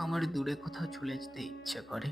আমার দূরে কোথাও চলে যেতে ইচ্ছে করে।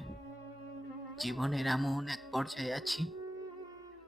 জীবনের এমন এক পর্যায়ে আছি,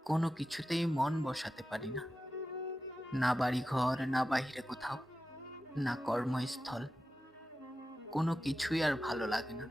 কোনো কিছুতেই মন বসাতে পারি না। না বাড়ি ঘর না বাইরে কোথাও, না কর্মস্থল, কোনো কিছুই আর ভালো লাগে না।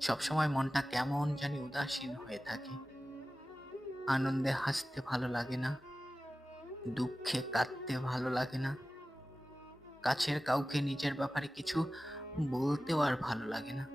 সবসময় মনটা কেমন জানি উদাসীন হয়ে থাকে। আনন্দে হাসতে ভালো লাগে না, দুঃখে কাঁদতে ভালো লাগে না। কাছের কাউকে নিজের ব্যাপারে কিছু বলতেও আর ভালো লাগে না।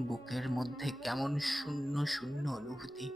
বুকের মধ্যে কেমন শূন্য শূন্য অনুভূতি।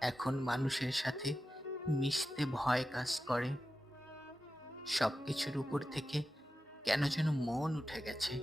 এখন মানুষের সাথে মিশতে ভয় কাজ করে। সব কিছুর উপর থেকে কেন যেন মন উঠে গেছে।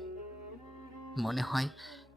মনে হয়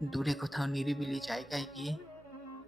দূরে কোথাও নিরিবিলি জায়গায় গিয়ে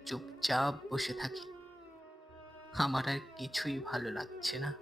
চুপচাপ বসে থাকি। আমার আর কিছুই ভালো লাগছে না।